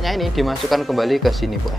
kotanya ini dimasukkan kembali ke sini boy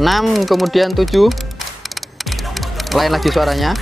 6 kemudian 7 lain lagi suaranya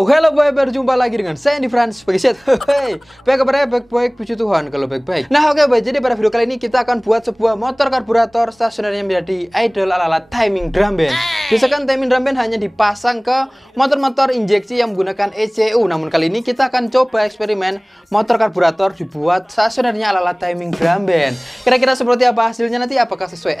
Yo, hello boy, berjumpa lagi dengan saya di Franz sebagai set. Hey, baik kabarnya baik-baik, puji Tuhan kalau baik-baik. Nah, oke okay, boy, jadi pada video kali ini kita akan buat sebuah motor karburator stasioner yang menjadi idol ala-ala timing drum band. Biasakan timing drum band hanya dipasang ke motor-motor injeksi yang menggunakan ECU. Namun kali ini kita akan coba eksperimen motor karburator dibuat stasionernya ala-ala timing drum band. Kira-kira seperti apa hasilnya nanti? Apakah sesuai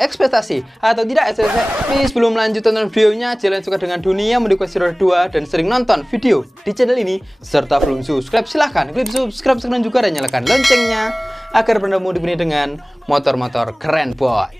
ekspektasi atau tidak? Tapi sebelum lanjut tonton videonya, jangan suka dengan dunia mendukung 2 dan sering nonton video di channel ini. Serta belum subscribe silahkan klik subscribe sekarang juga dan nyalakan loncengnya agar bertemu dipenuhi dengan motor-motor keren boy.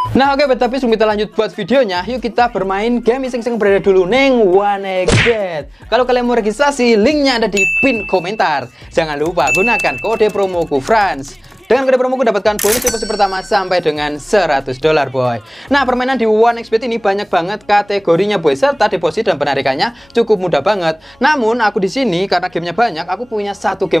Nah oke okay, tapi sebelum kita lanjut buat videonya Yuk kita bermain game iseng-iseng berada dulu Neng OneXBet Kalau kalian mau registrasi linknya ada di pin komentar. Jangan lupa gunakan kode promoku Franz dengan kode promoku dapatkan bonus deposit pertama sampai dengan 100 dolar boy. Nah permainan di OneXBet ini banyak banget kategorinya boy serta deposit dan penarikannya cukup mudah banget. Namun aku di sini karena gamenya banyak aku punya satu game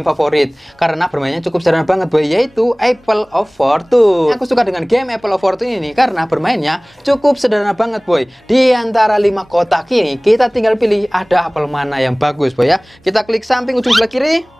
favorit karena bermainnya cukup sederhana banget boy yaitu Apple of Fortune. Aku suka dengan game Apple of Fortune ini karena bermainnya cukup sederhana banget boy. Di antara 5 kotak ini kita tinggal pilih ada apel mana yang bagus boy ya. Kita klik samping ujung sebelah kiri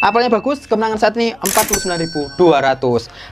Apelnya bagus, kemenangan saat ini 49.200.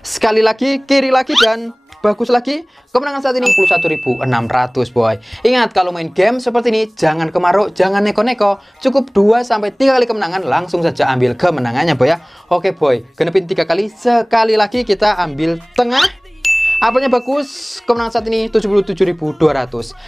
Sekali lagi, kiri lagi dan bagus lagi. Kemenangan saat ini 61.600 boy. Ingat kalau main game seperti ini jangan kemaruk, jangan neko-neko. Cukup 2 sampai 3 kali kemenangan langsung saja ambil kemenangannya boy ya. Oke boy, genepin 3 kali. Sekali lagi kita ambil tengah Apanya bagus, kemenangan saat ini 77.200.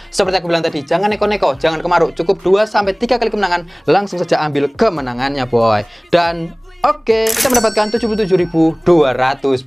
Seperti aku bilang tadi, jangan neko-neko, jangan kemaruk, cukup 2 sampai 3 kali kemenangan, langsung saja ambil kemenangannya, boy. Dan Oke, okay, kita mendapatkan 77.200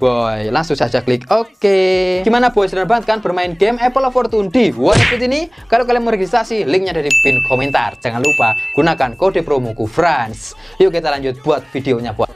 boy. Langsung saja klik oke. Okay. Gimana boy? Senang banget kan bermain game Apple of Fortune di OneXBet ini? Kalau kalian mau registrasi, linknya ada di pin komentar. Jangan lupa gunakan kode promoku Franz. Yuk kita lanjut buat videonya boy.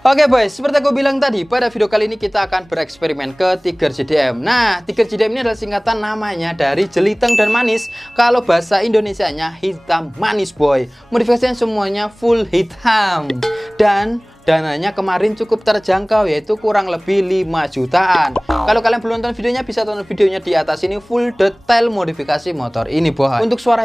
Oke boys, seperti aku bilang tadi, pada video kali ini kita akan bereksperimen ke Tiger JDM. Nah, Tiger JDM ini adalah singkatan namanya dari jeliteng dan manis. Kalau bahasa Indonesianya hitam manis boy. Modifikasinya semuanya full hitam. Dan dananya kemarin cukup terjangkau yaitu kurang lebih 5 jutaan. Kalau kalian belum nonton videonya bisa tonton videonya di atas ini full detail modifikasi motor ini boy untuk suara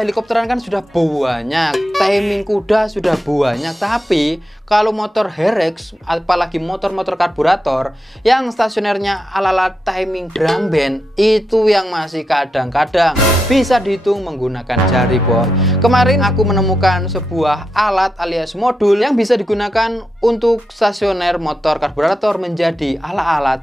helikopteran kan sudah banyak timing kuda sudah banyak. Tapi kalau motor Herex apalagi motor-motor karburator yang stasionernya ala-ala timing drum band itu yang masih kadang-kadang bisa dihitung menggunakan jari boy kemarin aku menemukan sebuah alat alias modul yang bisa digunakan untuk stasioner motor karburator menjadi ala-ala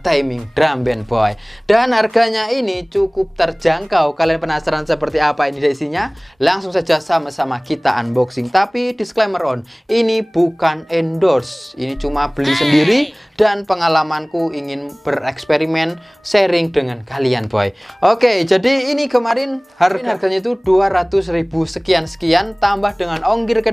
timing drum band boy. Dan harganya ini cukup terjangkau. Kalian penasaran seperti apa ini isinya? Langsung saja sama-sama kita unboxing. Tapi disclaimer on ini bukan endorse. Ini cuma beli sendiri dan pengalamanku ingin bereksperimen sharing dengan kalian boy. Oke jadi ini kemarin harga harganya itu 200 ribu sekian sekian tambah dengan ongkir ke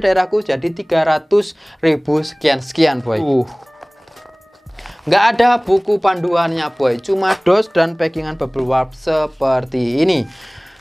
daerahku jadi 300 ribu boy. Uh. Nggak ada buku panduannya boy. Cuma dos dan packingan bubble wrap seperti ini.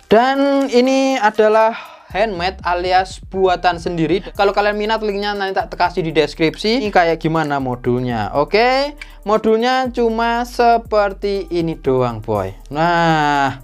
Dan ini adalah handmade alias buatan sendiri. Kalau kalian minat linknya nanti tak kasih di deskripsi. Ini kayak gimana modulnya? Oke? Modulnya cuma seperti ini doang boy. Nah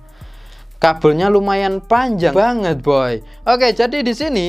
kabelnya lumayan panjang banget boy. Oke jadi di sini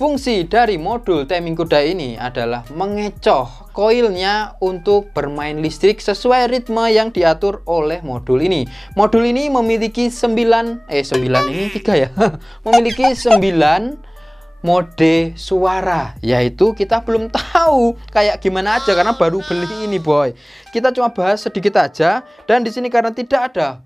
Fungsi dari modul timing kuda ini adalah mengecoh koilnya untuk bermain listrik sesuai ritme yang diatur oleh modul ini. Modul ini memiliki 9 eh 9 ini 3 ya. memiliki 9 mode suara yaitu kita belum tahu kayak gimana aja karena baru beli ini boy kita cuma bahas sedikit aja dan di sini karena tidak ada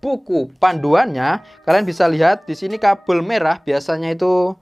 buku panduannya kalian bisa lihat di sini kabel merah biasanya itu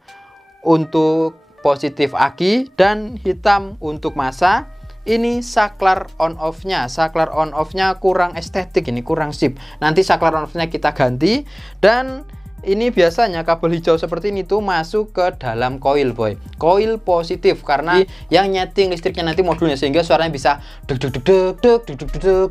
untuk positif aki dan hitam untuk masa. Ini saklar on off nya saklar on off nya kurang estetik ini kurang sip. Nanti saklar on off nya kita ganti dan ini biasanya kabel hijau seperti ini tuh masuk ke dalam koil boy koil positif karena yang nyeting listriknya nanti modulnya sehingga suaranya bisa deg deg deg deg deg deg deg deg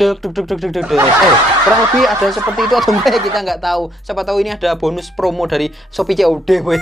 deg deg deg deg deg deg deg eh kurang lebih ada seperti itu atau enggak kita nggak tahu siapa tahu ini ada bonus promo dari Shopee COD boy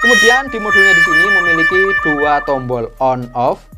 kemudian di modulnya di sini memiliki dua tombol on off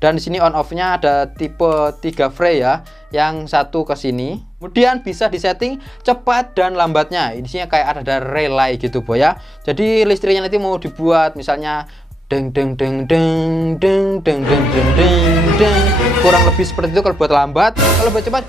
dan di sini on off-nya ada tipe 3 fray ya yang satu ke sini. Kemudian bisa disetting cepat dan lambatnya. Ini sini kayak ada relay gitu boy ya. Jadi listriknya nanti mau dibuat misalnya deng deng deng deng deng deng deng deng deng deng. Kurang lebih seperti itu kalau buat lambat. Kalau buat cepat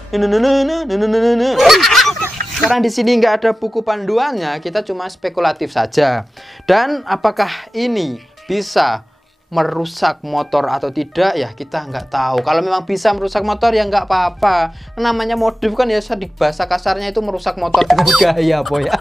sekarang di sini nggak ada buku panduannya kita cuma spekulatif saja. Dan apakah ini bisa merusak motor atau tidak ya kita nggak tahu. Kalau memang bisa merusak motor ya nggak apa-apa. Namanya modif kan ya di bahasa kasarnya itu merusak motor gaya boy.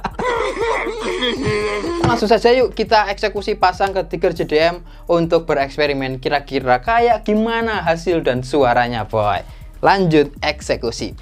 Langsung saja yuk kita eksekusi pasang ke Tiger JDM untuk bereksperimen. Kira-kira kayak gimana hasil dan suaranya boy? Lanjut eksekusi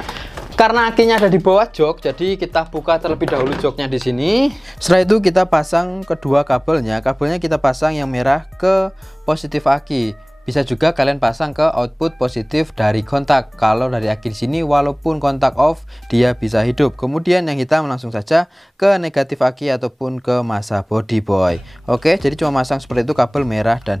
karena akinya ada di bawah jok jadi kita buka terlebih dahulu joknya di sini. Setelah itu kita pasang kedua kabelnya. Kabelnya kita pasang yang merah ke positif aki. Bisa juga kalian pasang ke output positif dari kontak. Kalau dari aki di sini walaupun kontak off dia bisa hidup. Kemudian yang hitam langsung saja ke negatif aki ataupun ke masa body boy. Oke jadi cuma masang seperti itu kabel merah dan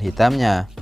hitamnya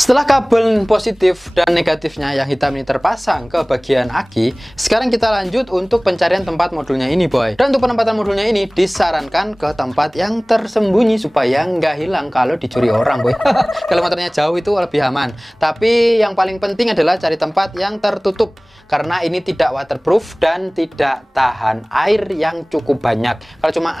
setelah kabel positif dan negatifnya yang hitam ini terpasang ke bagian aki, sekarang kita lanjut untuk pencarian tempat modulnya ini boy. Dan untuk penempatan modulnya ini disarankan ke tempat yang tersembunyi supaya nggak hilang kalau dicuri orang boy. kalau motornya jauh itu lebih aman. Tapi yang paling penting adalah cari tempat yang tertutup karena ini tidak waterproof dan tidak tahan air yang cukup banyak. Kalau cuma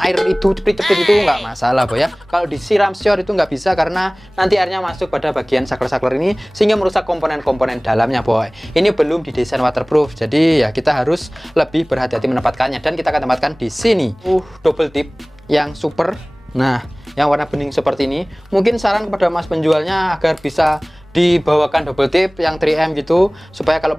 air itu cepet-cepet itu nggak masalah boy ya. Kalau disiram sior itu nggak bisa karena nanti airnya masuk pada bagian saklar saklar ini sehingga merusak komponen-komponen dalamnya boy. Ini belum didesain waterproof jadi ya kita harus lebih berhati-hati menempatkannya. Dan kita akan tempatkan di sini. Uh double tip yang super. Nah yang warna bening seperti ini mungkin saran kepada mas penjualnya agar bisa dibawakan double tip yang 3M gitu supaya kalau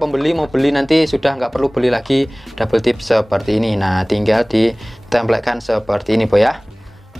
pembeli mau beli nanti sudah nggak perlu beli lagi double tip seperti ini. Nah tinggal ditempelkan seperti ini boy ya.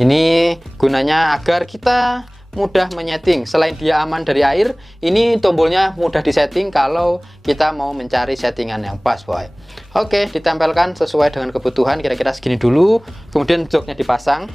Ini gunanya agar kita mudah menyeting selain dia aman dari air ini tombolnya mudah disetting kalau kita mau mencari settingan yang pas boy. Oke ditempelkan sesuai dengan kebutuhan. Kira-kira segini dulu. Kemudian joknya dipasang.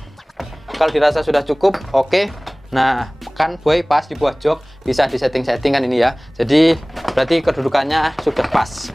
Kalau dirasa sudah cukup oke. Nah kan boy pas dibuat jok bisa disetting-setting kan ini ya. Jadi berarti kedudukannya sudah pas.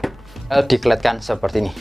Dikletkan seperti ini.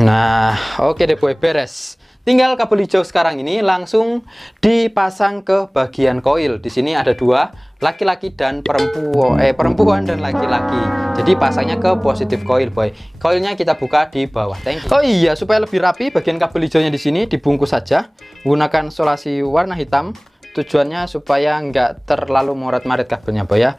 Nah oke deh boy beres Tinggal kabel hijau sekarang ini langsung dipasang ke bagian koil. Di sini ada dua, laki-laki dan perempuan, eh perempuan dan laki-laki. Jadi pasangnya ke positif koil, boy. Koilnya kita buka di bawah tanki. Oh iya, supaya lebih rapi, bagian kabel hijaunya di sini dibungkus saja. Gunakan solasi warna hitam tujuannya supaya nggak terlalu morat-marit kabelnya boy ya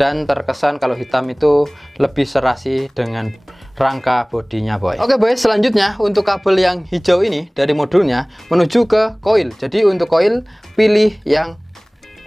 dan terkesan kalau hitam itu lebih serasi dengan rangka bodinya boy. Oke boy selanjutnya untuk kabel yang hijau ini dari modulnya menuju ke koil. Jadi untuk koil pilih yang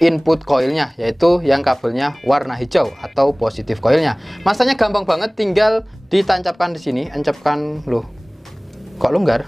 input koilnya yaitu yang kabelnya warna hijau atau positif koilnya. Masanya gampang banget tinggal ditancapkan di sini. Encapkan loh kok longgar?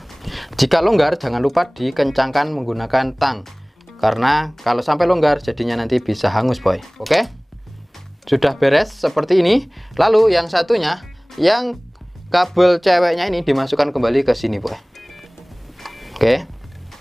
Jika longgar jangan lupa dikencangkan menggunakan tang. Karena kalau sampai longgar jadinya nanti bisa hangus boy. Oke? Sudah beres seperti ini. Lalu yang satunya yang kabel ceweknya ini dimasukkan kembali ke sini boy oke.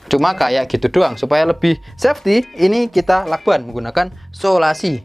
Cuma kayak gitu doang supaya lebih safety ini kita lakukan menggunakan solasi.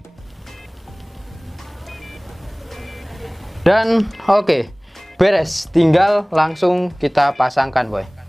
Dan oke. Beres tinggal langsung kita pasangkan boy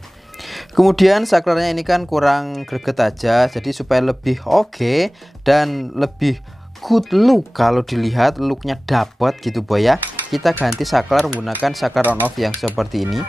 kemudian saklarnya ini kan kurang greget aja jadi supaya lebih oke dan lebih good look. Kalau dilihat looknya dapat gitu boy ya. Kita ganti saklar menggunakan saklar on off yang seperti ini.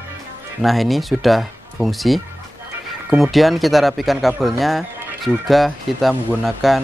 Nah ini sudah fungsi. Kemudian kita rapikan kabelnya. Juga kita menggunakan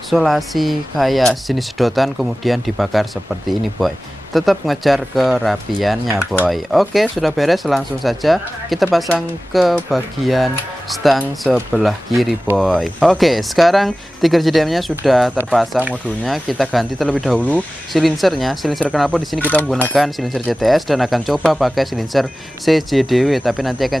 solasi kayak jenis sedotan kemudian dibakar seperti ini boy. Tetap ngejar kerapiannya boy. Oke sudah beres. Langsung saja kita pasang ke bagian stang sebelah kiri boy. Oke sekarang tiga JDM nya sudah terpasang modulnya. Kita ganti terlebih dahulu silinsernya. Silinser kenapa? Di sini kita menggunakan silinser CTS dan akan coba pakai silinser CJDW tapi nanti akan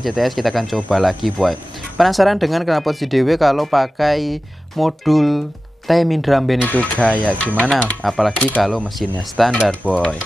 CTS kita akan coba lagi boy. Penasaran dengan kenapa CJDW kalau pakai modul timing drum band itu kayak gimana? Apalagi kalau mesinnya standar boy.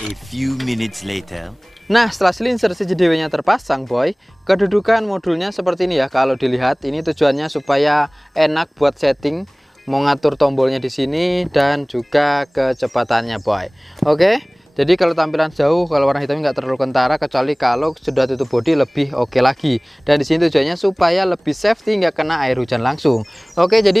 A few minutes later nah setelah silinser CJDW nya terpasang boy kedudukan modulnya seperti ini ya. Kalau dilihat ini tujuannya supaya enak buat setting mau ngatur tombolnya di sini dan juga kecepatannya boy. Oke? Jadi kalau tampilan jauh kalau warna hitamnya nggak terlalu kentara kecuali kalau sudah tutup bodi lebih oke okay lagi. Dan di sini tujuannya supaya lebih safety nggak kena air hujan langsung. Oke jadi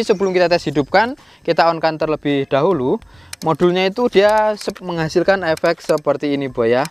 sebelum kita tes hidupkan kita on kan terlebih dahulu. Modulnya itu dia menghasilkan efek seperti ini boy ya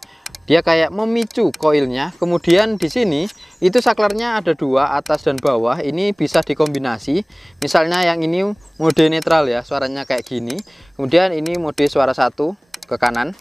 dia kayak memicu koilnya. Kemudian di sini itu saklarnya ada dua atas dan bawah. Ini bisa dikombinasi. Misalnya yang ini mode netral ya suaranya kayak gini. Kemudian ini mode suara satu ke kanan.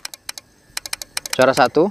Suara satu.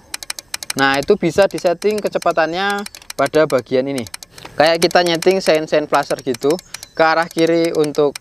Nah itu bisa disetting kecepatannya pada bagian ini. Kayak kita nyeting sen-sen flasher gitu ke arah kiri untuk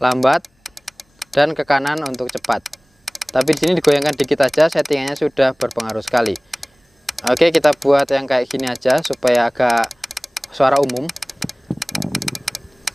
lambat dan ke kanan untuk cepat tapi di sini digoyangkan dikit aja settingannya sudah berpengaruh sekali. Oke kita buat yang kayak gini aja supaya agak suara umum.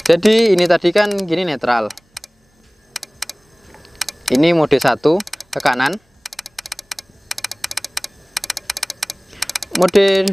Jadi ini tadi kan gini netral. Ini mode 1 ke kanan. Mode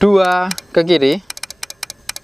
2 ke kiri.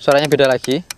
Suaranya beda lagi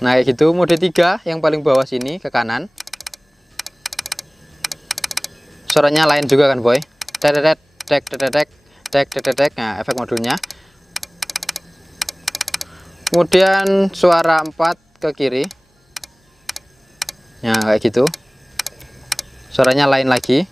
nah kayak gitu. Mode 3 yang paling bawah sini ke kanan. Suaranya lain juga kan boy? Tek tek tek tek tek tek tek tek nah efek modulnya. Kemudian suara 4 ke kiri. Nah kayak gitu. Suaranya lain lagi.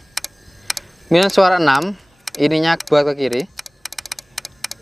Kemudian suara 6 ininya buat ke kiri.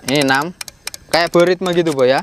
Ini 6 kayak beritme gitu boy ya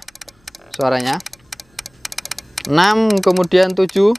suaranya 6 kemudian 7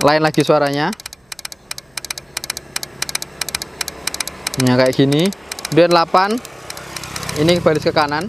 lain lagi suaranya. Ini kayak gini. Kemudian 8 ini baris ke kanan.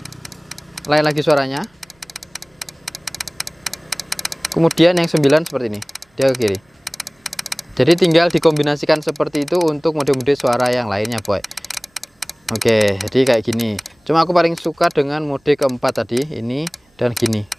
Lain lagi suaranya. Kemudian yang 9 seperti ini. Dia ke kiri. Jadi tinggal dikombinasikan seperti itu untuk mode-mode suara yang lainnya boy. Oke jadi kayak gini. Cuma aku paling suka dengan mode keempat tadi ini dan gini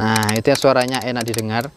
nah itu yang suaranya enak didengar.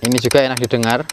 Ini juga enak didengar.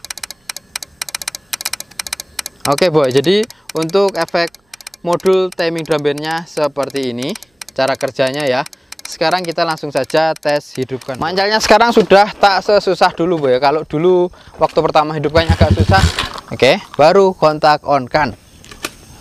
Oke boy jadi untuk efek modul timing drum bandnya seperti ini cara kerjanya ya. Sekarang kita langsung saja tes hidupkan manjalnya sekarang sudah tak sesusah dulu boy. Kalau dulu waktu pertama hidupkannya agak susah oke. okay, baru kontak on kan.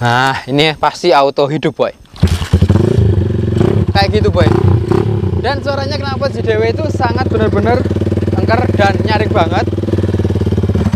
Nah ini pasti auto hidup boy. Kayak gitu boy dan suaranya kenapa si Dewe itu sangat benar-benar engker dan nyaring banget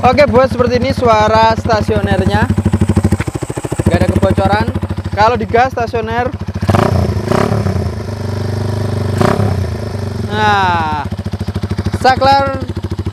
oke buat seperti ini suara stasionernya gak ada kebocoran kalau digas stasioner Nah, saklar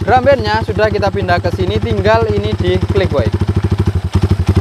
drum bandnya sudah kita pindah ke sini, tinggal ini di klik boy.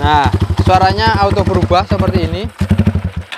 Nah, suaranya auto berubah seperti ini.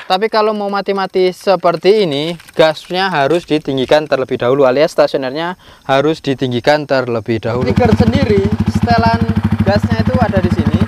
Tapi kalau mau mati-mati seperti ini, gasnya harus ditinggikan terlebih dahulu alias stasionernya harus ditinggikan terlebih dahulu. Trigger sendiri, setelan gasnya itu ada di sini.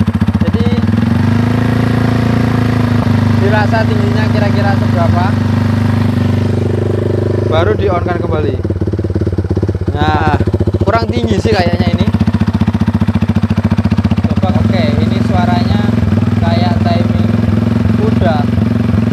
Jadi dirasa tingginya kira-kira seberapa? baru di on kan kembali nah kurang tinggi sih kayaknya ini coba oke ini suaranya kayak timing kuda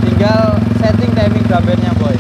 tinggal setting timing drum boy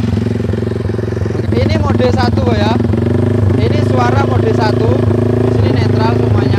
mode satu boy ya. Ini suara mode satu. Di sini netral semuanya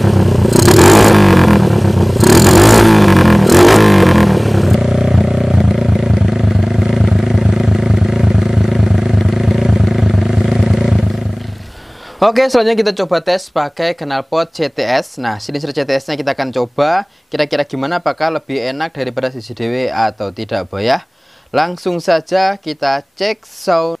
Oke, selanjutnya kita coba tes pakai knalpot CTS. Nah, silinder CTS-nya kita akan coba kira-kira gimana apakah lebih enak daripada CCDW atau tidak, Boy ya. Langsung saja kita cek sound.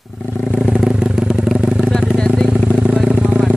Sudah disetting sesuai kemauan.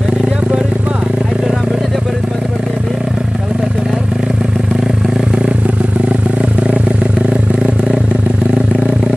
Jadi dia beritma, idle rumble-nya dia beritma seperti ini kalau stasioner.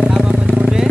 Sama mode mode.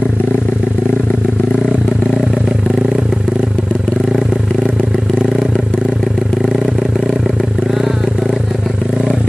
Nah, suaranya kayak gitu, boy.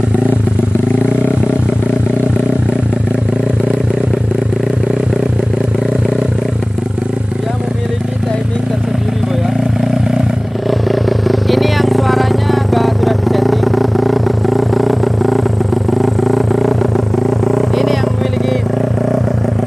Dia memiliki timing tersendiri, boy ya ini yang suaranya agak sudah disetting ini yang memiliki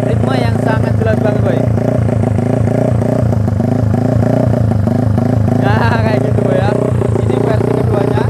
ritme yang sangat jelas banget boy nah kayak gitu boy ya ini versi keduanya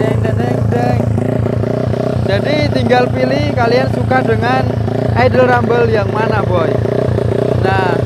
deng deng deng deng jadi tinggal pilih kalian suka dengan idle rumble yang mana boy? Nah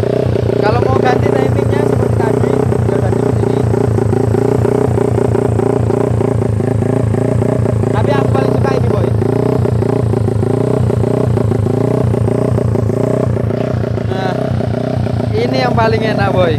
kalau mau ganti timingnya seperti tadi tinggal ganti seperti ini. Tapi aku paling suka ini boy. Nah ini yang paling enak boy.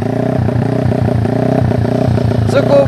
Cukup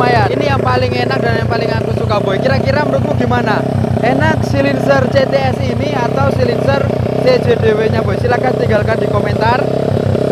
lumayan. Ini yang paling enak dan yang paling aku suka boy. Kira-kira menurutmu gimana? Enak silinder CTS ini atau silinder CJDW nya boy? Silahkan tinggalkan di komentar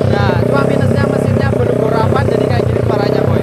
nah cuma minusnya mesinnya belum gurapan jadi kayak gini suaranya boy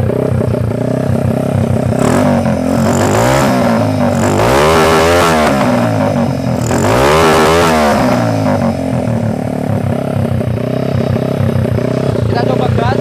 kita coba gas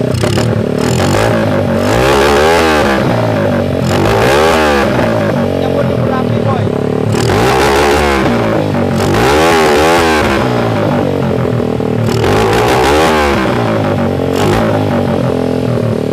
nyebut di berapi boy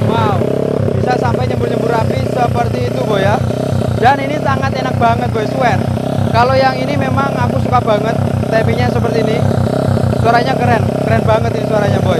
Wow, bisa sampai nyembur-nyembur api seperti itu boy ya. Dan ini sangat enak banget boy, swear. Kalau yang ini memang aku suka banget, tappingnya seperti ini. Suaranya keren, keren banget ini suaranya boy.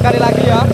Sekali lagi ya.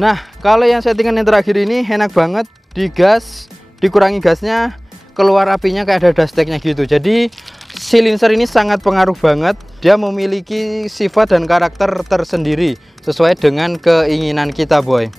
Nah, kalau yang settingan yang terakhir ini enak banget digas, dikurangi gasnya, keluar apinya kayak ada dasteknya gitu. Jadi silinser ini sangat pengaruh banget. Dia memiliki sifat dan karakter tersendiri sesuai dengan keinginan kita, boy.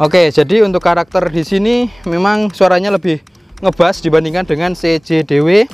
Oke, jadi untuk karakter di sini memang suaranya lebih ngebas dibandingkan dengan CJDW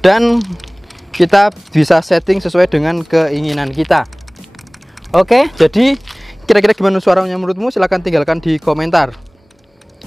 dan kita bisa setting sesuai dengan keinginan kita. Oke, jadi Kira-kira gimana suaranya menurutmu? Silahkan tinggalkan di komentar.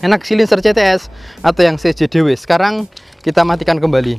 Enak silinser CTS atau yang CJDW. Sekarang kita matikan kembali.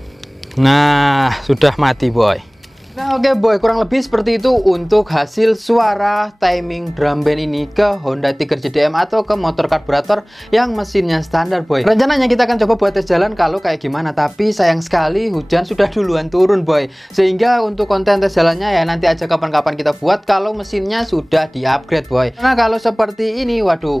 Nah, sudah mati boy. Nah oke okay boy, kurang lebih seperti itu untuk hasil suara timing drum band ini ke Honda Tiger JDM atau ke motor karburator yang mesinnya standar boy. Rencananya kita akan coba buat tes jalan kalau kayak gimana, tapi sayang sekali hujan sudah duluan turun boy. Sehingga untuk konten tes jalannya ya nanti aja kapan-kapan kita buat kalau mesinnya sudah di upgrade boy. Nah kalau seperti ini, waduh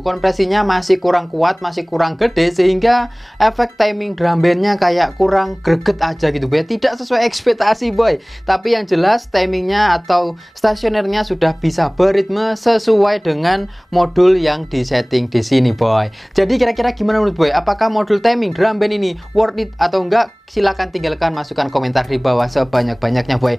kompresinya masih kurang kuat, masih kurang gede sehingga efek timing drum bandnya kayak kurang greget aja gitu boy. Tidak sesuai ekspektasi boy. Tapi yang jelas timingnya atau stasionernya sudah bisa beritme sesuai dengan modul yang disetting di sini boy. Jadi kira-kira gimana menurut boy? Apakah modul timing drum band ini worth it atau enggak silahkan tinggalkan masukan komentar di bawah sebanyak-banyaknya boy.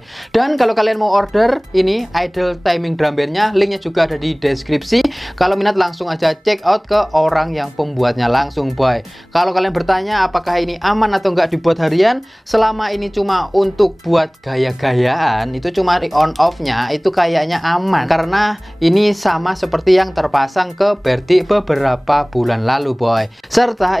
Dan kalau kalian mau order ini idle timing drum bandnya linknya juga ada di deskripsi. Kalau minat langsung aja check out ke orang yang pembuatnya langsung boy. Kalau kalian bertanya apakah ini aman atau enggak dibuat harian selama ini cuma untuk buat gaya-gayaan itu cuma on off nya itu kayaknya aman. Karena ini sama seperti yang terpasang ke Berti beberapa bulan lalu boy. Serta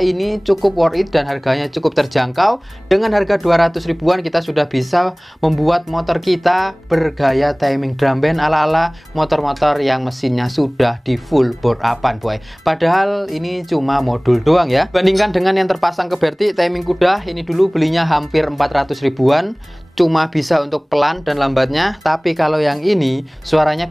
ini cukup worth it dan harganya cukup terjangkau dengan harga 200 ribuan kita sudah bisa membuat motor kita bergaya timing drum band ala-ala motor-motor yang mesinnya sudah di full bore upan boy. Padahal ini cuma modul doang ya. Bandingkan dengan yang terpasang ke Berti timing kuda ini dulu belinya hampir 400 ribuan cuma bisa untuk pelan dan lambatnya tapi kalau yang ini suaranya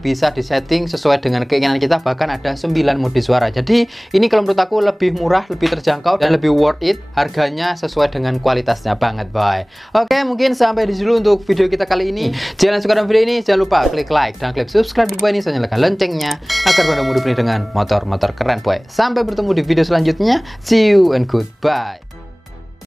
bisa disetting sesuai dengan keinginan kita bahkan ada 9 mode suara. Jadi ini kalau menurut aku lebih murah lebih terjangkau dan lebih worth it harganya sesuai dengan kualitasnya banget boy. Oke mungkin sampai di sini untuk video kita kali ini. Jangan suka dengan video ini jangan lupa klik like dan klik subscribe di bawah ini dan nyalakan loncengnya agar pada mudah dengan motor-motor keren boy. Sampai bertemu di video selanjutnya. See you and goodbye